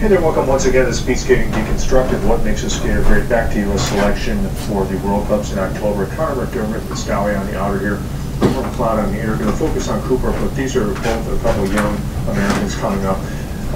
Hey there, welcome once again to Speed Skating Deconstructed. What makes a skater great? Back to U.S. selection for the World Cups in October. Conor McDermott-Mostowy on the outer here. Cooper McLeod on the inner. Going to focus on Cooper, but these are both a couple of young Americans coming up.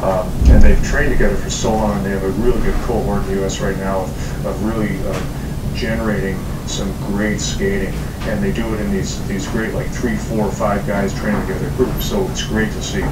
Um, and they've trained together for so long. And they have a really good cohort in the U.S. right now of, of really uh, generating some great skating. And they do it in these, these great, like three, four, five guys training together groups. So it's great to see.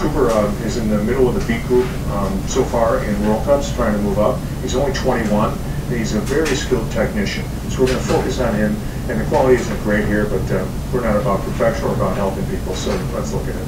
Cooper uh, is in the middle of the B group um, so far in World Cups, trying to move up. He's only 21, he's a very skilled technician. So we're going to focus on him, and the quality isn't great here, but uh, we're not about perfection, we're about helping people, so let's look at it.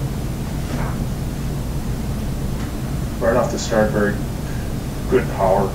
Right off the start, very good power.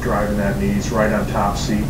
Driving that knees right on top seat,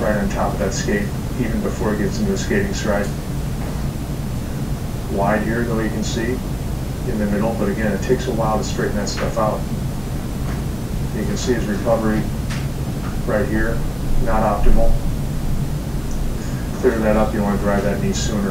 right on top of that skate, even before he gets into the skating stride wide here, though you can see in the middle, but again, it takes a while to straighten that stuff out. You can see his recovery right here, not optimal. Clear that up, you want to drive that knee sooner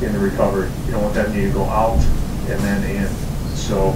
in the recovery. You don't want that knee to go out and then in. So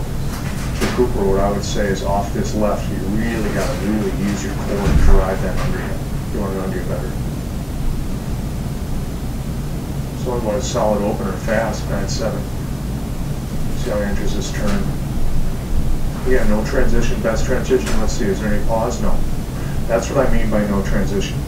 the Cooper, what I would say is off this left, you really got to really use your core to drive that under you. You want it under better. So want a solid opener fast, 9-7. See how he enters this turn. Yeah, no transition, best transition. Let's see, is there any pause? No. That's what I mean by no transition.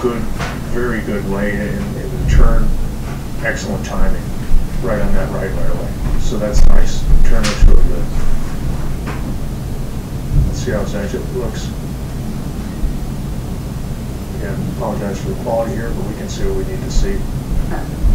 Good, very good lay in, in the turn. Excellent timing. Right on that right right away. So that's nice. Turn looks really good. Let's see how his exit looks. Again, apologize for the quality here, but we can see what we need to see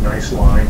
nice line.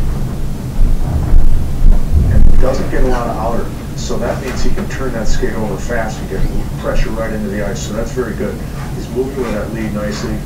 And doesn't get a lot of outer. So that means he can turn that skate over fast and get pressure right into the ice. So that's very good. He's moving with that lead nicely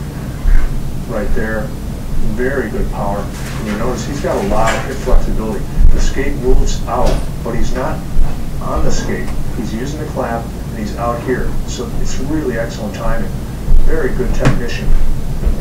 right there. Very good power. And you notice he's got a lot of hip flexibility. The skate moves out, but he's not on the skate. He's using the clap and he's out here. So it's really excellent timing. Very good technician.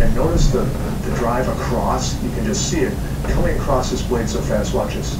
And notice the, the drive across, you can just see it coming across this blade so fast. Watch this.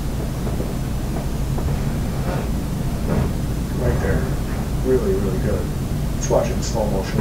Right there. Really, really good. Let's watch it in slow motion.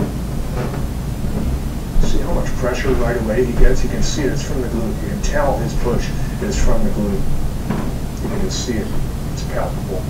See how much pressure right away he gets? You can see it. It's from the glute. You can tell his push is from the glute. You can just see it. It's palpable.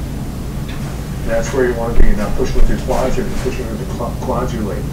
That's where you want to be. You're not pushing with your quads, you're pushing with the quads you're late.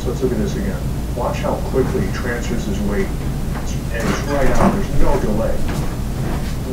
So let's look at this again. Watch how quickly he transfers his weight. And he's right on. There's no delay.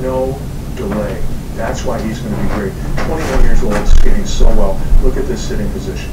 No delay. That's why he's going to be great. 21 years old, skating so well. Look at this sitting position.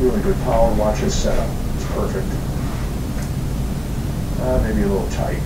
Really good power. Watch his setup. It's perfect. Uh, maybe a little tight.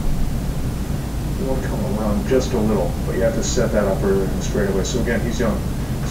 You want to come around just a little, but you have to set that up early and straight away. So again, he's young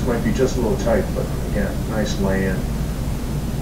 might be just a little tight, but again, nice lay-in.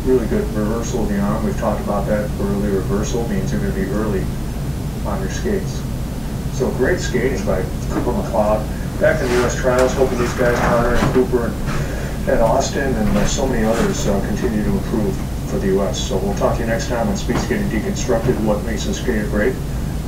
Really good reversal of the arm. We've talked about that. Early reversal means you're going to be early on your skates. So great skating by Cooper McLeod. Back in the U.S. trials, hoping these guys, Conor and Cooper and, Austin and uh, so many others uh, continue to improve for the U.S. So we'll talk to you next time on Speed Skating Deconstructed, What Makes a Skater Great.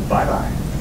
Bye-bye.